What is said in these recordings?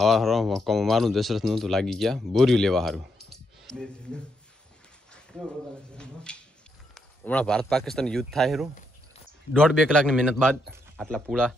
હવા હવા કોમ મારું દશરથ નહોતું, લાગી ગયા. બોર્યું લેવા સારું હમણાં ભારત પાકિસ્તાન યુદ્ધ થાય હેરું. દોઢ બે કલાકની મહેનત બાદ આટલા પૂળા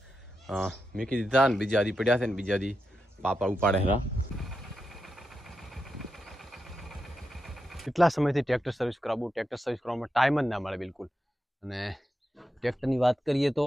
મૂકી દીધા અને બીજા આદી પડ્યા છે ને બીજા આદી પાપા ઉપાડે હેરા. કેટલા સમયથી ટ્રેક્ટર સર્વિસ કરાવવું ટ્રેક્ટર સર્વિસ કરવામાં ટાઈમ જ ના મળે બિલકુલ. અને ટ્રેક્ટરની વાત કરીએ તો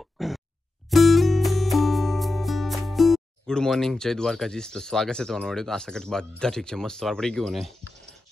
ગુડ મોર્નિંગ જય દ્વારકાજીસ તો સ્વાગત છે તમારું વડે તો આશા કરી બધા ઠીક છે. મસ્ત વાર પડી ગયું ને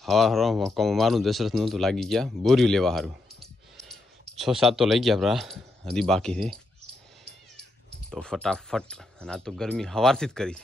હવા હવા કોમ મારું દશરથ નહોતું લાગી ગયા. બોર્યું લેવા સારું છ સાત તો લઈ ગયા આપણા. હજી બાકી છે. તો ફટાફટ, અને આ તો ગરમી હવારથી જ કરી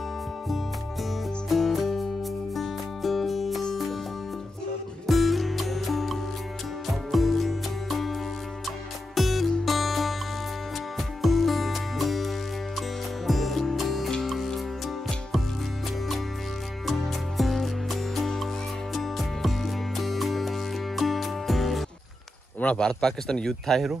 હમણાં ભારત પાકિસ્તાન યુદ્ધ થાય હેરું.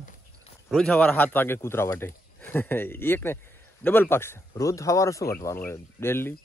રોજ સવારે સાત વાગે કૂતરા વાટે એક ને ડબલ પક્ષ. રોજ સવારે શું વટવાનું હોય? ડેલી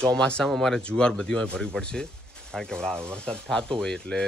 ચોમાસામાં અમારે જુવાર બધી ભરવી પડશે. કારણ કે વરસાદ થતો હોય એટલે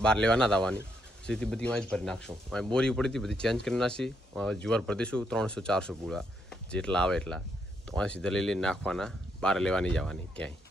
બહાર લેવા ના દાવાની સીધી બધી વાંચ ભરી નાખશું. હવે બોરી પડી હતી બધી ચેન્જ કરી નાખી. જુવાર ભરી દઈશું ત્રણસો ચારસો પૂળા જેટલા આવે એટલા. તો આ સીધા લઈ લઈને નાખવાના. બહાર લેવાની જવાની ક્યાંય.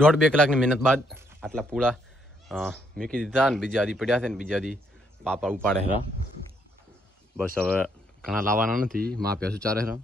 દોઢ બે કલાકની મહેનત બાદ આટલા પૂળા મૂકી દીધા અને બીજા આદી પડ્યા છે ને બીજા આદી પાપા ઉપાડે હેરા બસ હવે ઘણા લાવવાના નથી માપ પેસું ચારે હેરા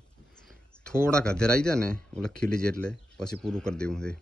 થોડાક અધેર આવી જાય ને, ઓલા ખીલી જાય એટલે પછી પૂરું કરી દેવું છે.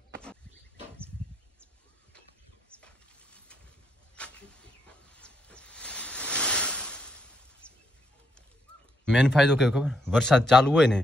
મેન ફાયદો કેવો ખબર? વરસાદ ચાલુ હોય ને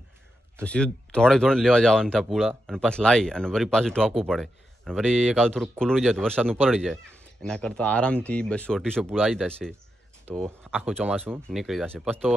તો સીધું ધોળે ધોળે લેવા જવાનું ત્યાં પૂળા અને પાછું લાવી અને વળી પાછું ઢોકવું પડે. અને વળી એક આવું થોડું ખુલ્લું જાય તો વરસાદનું પલળી જાય. એના કરતાં આરામથી બસો અઢીસો પૂળા આવી જશે. તો આખું ચોમાસું નીકળી જશે. પછી તો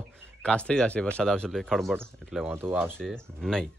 કાશ થઈ જશે, વરસાદ આવશે એટલે ખડબડ, એટલે વાંધો આવશે નહીં.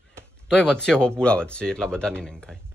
તોય વધશે હો, પૂળા વધશે, એટલા બધા નહીં નંખાય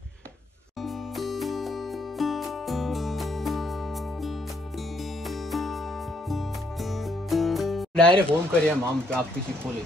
ડાયરેક્ટ હોમ કરી એમ આમ પીસી ખોલે.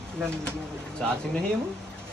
ચાર્જિંગ નહીં એમ?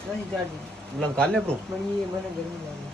નહીં ચાર્જિંગ ઉલમ કાઢ લે પ્રો મને એ મને ગરમી લાગે.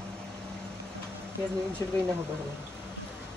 એટલે ઇન્સ્યોર કરી નાખો પડે.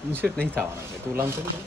ઇન્સેટ નહીં થવાના છે તું ઉલમ કરી દે.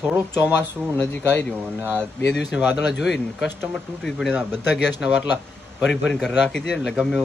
થોડુંક ચોમાસું નજીક આવી રહ્યું અને આ બે દિવસની વાદળા જોઈને કસ્ટમર તૂટી પડ્યા. બધા ગેસના બાટલા ભરી ભરીને ઘરે રાખી દે એટલે ગમે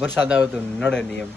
વરસાદ આવે તો નડે નહીં એમ.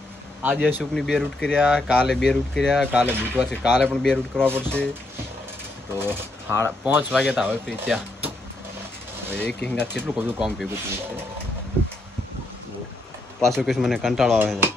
આજે અશોકની બે રૂટ કર્યા, કાલે બે રૂટ કર્યા, કાલે બુધવાર છે, કાલે પણ બે રૂટ કરવા પડશે. તો હા પાંચ વાગે તા હવે ફ્રી ત્યાં હવે એક હિંગા કેટલું બધું કામ ભેગું થયું છે. પાછો કહીશ મને કંટાળો આવે છે.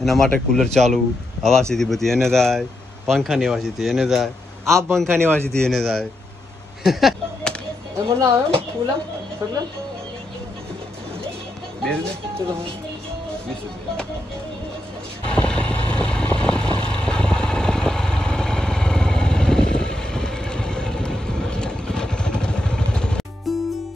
એના માટે કુલર ચાલુ, હવા સીધી બધી એને થાય પંખાની હવા સીધી એને થાય, આ પંખાની હવા સીધી એને થાય. એમ ના આવે બે રૂપિયા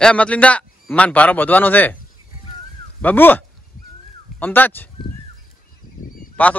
એ મતલિંદા માન ભારો બધવાનો છે. બાબુ અમદાજ પાછો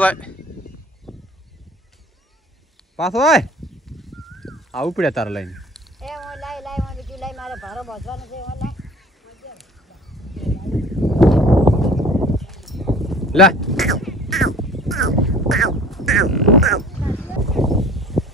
પાછો આય આવું પડ્યા તારા લઈને. એ લાઈ લાઈ મને કીધું લાઈ મારે તારો બાંધવાનો છે વાલા લે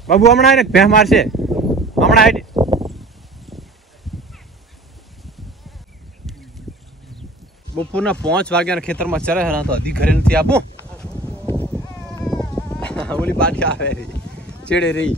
બાબુ હમણાં ભેહ મારશે. હમણાં બપોરના પાંચ વાગ્યાના ખેતરમાં ચરે હતા હજી ઘરે નથી આપું. ઓલી પાછી આવે ચેડે રહી.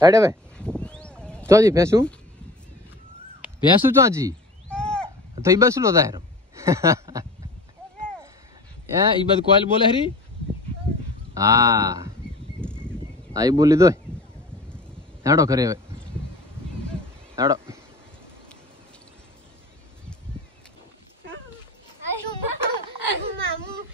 હેડે ભાઈ. ચોજી ભેંસું? ભેંસું ચોજી તો ઈ બસ લો તાહેરો એ ઈ બધ કોઈલ બોલે હરી? હા. આ બોલી દો હેડો કરે હવે હેડો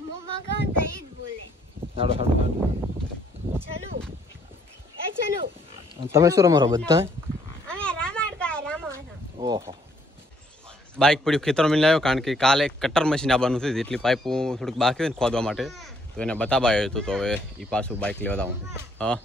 મમ્મા કહું તો ઈ જ બોલે હેડો હેડો હેડો. એ છનુ તમે શું રમો બધા અમે રામાડ કાય રામા ઓહો. બાઇક પડ્યું ખેતરમાં મિલને આવ્યો કારણ કે કાલે કટર મશીન આવવાનું થયું એટલી પાઇપ થોડીક બાકી હોય ને ખોદવા માટે તો એને બતાવવા આવ્યો હતો તો હવે એ પાછું બાઇક લેવા આવું હા.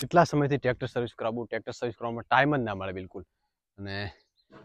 કેટલા સમયથી ટ્રેક્ટર સર્વિસ કરાવવું ટ્રેક્ટર સર્વિસ કરવામાં ટાઈમ જ ના મળે બિલકુલ. અને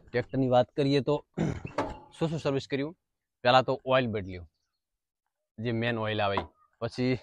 ટ્રેક્ટરની વાત કરીએ તો શું શું સર્વિસ કર્યું? પહેલાં તો ઓઇલ બદલ્યું. જે મેન ઓઇલ આવે પછી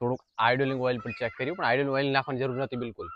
થોડુંક આઇડોલિંગ ઓઇલ પણ ચેક કર્યું પણ આઇડોલિંગ ઓઇલ નાખવાની જરૂર નથી બિલકુલ.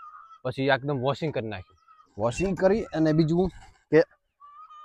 પછી એકદમ વોશિંગ કરી નાખ્યું. વોશિંગ કરી અને બીજું કે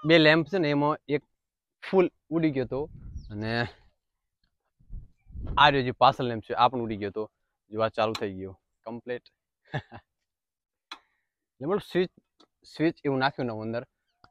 બે લેમ્પ છે ને એમાં એક ફૂલ ઉડી ગયો હતો અને આ રહ્યો જે પાર્સલ લેમ્પ છે આ પણ ઉડી ગયો હતો. જોવા ચાલુ થઈ ગયો કમ્પ્લીટ મતલબ સ્વિચ સ્વિચ એવું નાખ્યું નવું અંદર.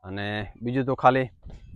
અને બીજું તો ખાલી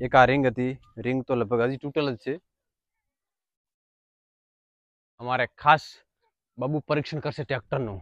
એક આ રિંગ હતી. રિંગ તો લગભગ હજી તૂટેલ જ છે. અમારે ખાસ બાબુ પરીક્ષણ કરશે ટ્રેક્ટરનું.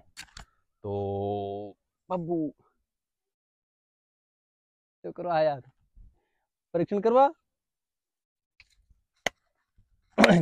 તો બાબુ, શું કરવા યાર પરીક્ષણ કરવા?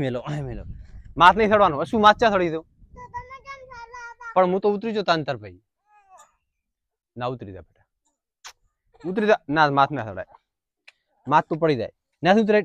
મેલો મેલો. માથ નહીં ચડવાનું શું માથ ચા ચડી દઉં પણ હું તો ઉતરી જતો અંતર ભાઈ. ના, ઉતરી જા બેટા. ઉતરી જા. ના, માથ ના સડાય. માથ તો પડી જાય. ના ઉતરે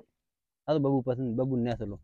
આ તો બબુ પસંદ, બબુ ને ચલો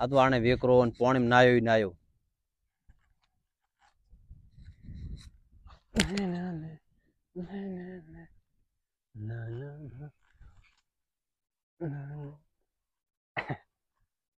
આ તો આને વેકરો ને પોણી નાયો નાયો.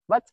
બસ.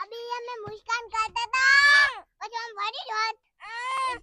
અભી અમે મુસ્કાન કરતા હતા. પછી આમ વળી જોત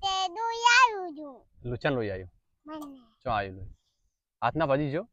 તે દુઈ આવ્યું છું. લુચન લોહી આવ્યું મને. ચો આવ્યું હાથના ભાજી જો.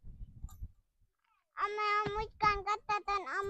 અમે મુસ્કાન કરતા હતા ને આમ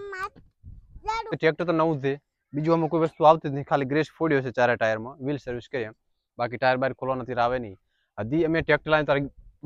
ટ્રેક્ટર તો નવું છે. બીજું આમાં કોઈ વસ્તુ આવતી જ નહીં. ખાલી ગ્રેસ ફોડ્યો છે ચારે ટાયરમાં વ્હીલ સર્વિસ કરીએ બાકી ટાયર બાર ખોલવા નથી આવે નહીં. હજી અમે ટ્રેક્ટર લાવીને તારે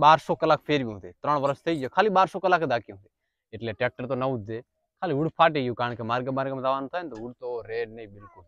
બારસો કલાક ફેરવ્યું છે. ત્રણ વર્ષ થઈ ગયા. ખાલી બારસો કલાક જ હાક્યું છે. એટલે ટ્રેક્ટર તો નવું જ છે. ખાલી ઉડ ફાટી ગયું. કારણ કે માર્ગ માર્ગમાં જવાનું થાય ને તો ઉડ તો રે નહીં બિલકુલ.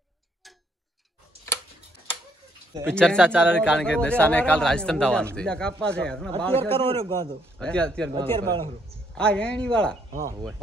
ચર્ચા ચાલે કારણ કે દશાને કાલ રાજસ્થાન જવાનું છે. કાપવા છે. હરણા બાળ અત્યારે કરો. અત્યારે અત્યારે અત્યારે આ એણી વાળા હા હોય.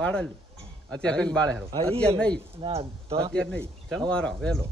અત્યારે કઈ બાળે હેરો અત્યારે નહીં. ના તો અત્યારે નહીં? સવારો વહેલો.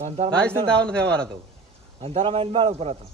અંધારામાં રાજસ્થાન જવાનું છે તો અંધારામાં એને બાળ ઉપર હતો.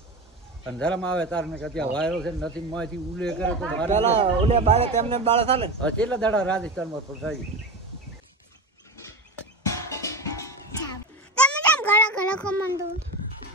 અંધારામાં આવે તાર ને કે ત્યાં વાયરો છે નથી મોંથી ઉલે કરે તો મારી પેલા ઓલે બાળે તેમને બાળે થાલે એટલે દાડા રાજસ્થાનમાં તો થાય?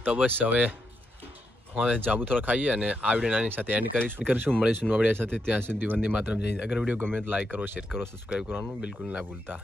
તો બસ હવે હવે જાબુ થોડા ખાઈએ અને આ વીડિયો નાની સાથે એન્ડ કરીશું. કરીશું, મળીશું નવડિયા સાથે. ત્યાં સુધી વંદે માત્ર જઈએ અગર વીડિયો ગમે તો લાઈક કરો શેર કરો સબસ્ક્રાઈબ કરવાનું બિલકુલ ના ભૂલતા.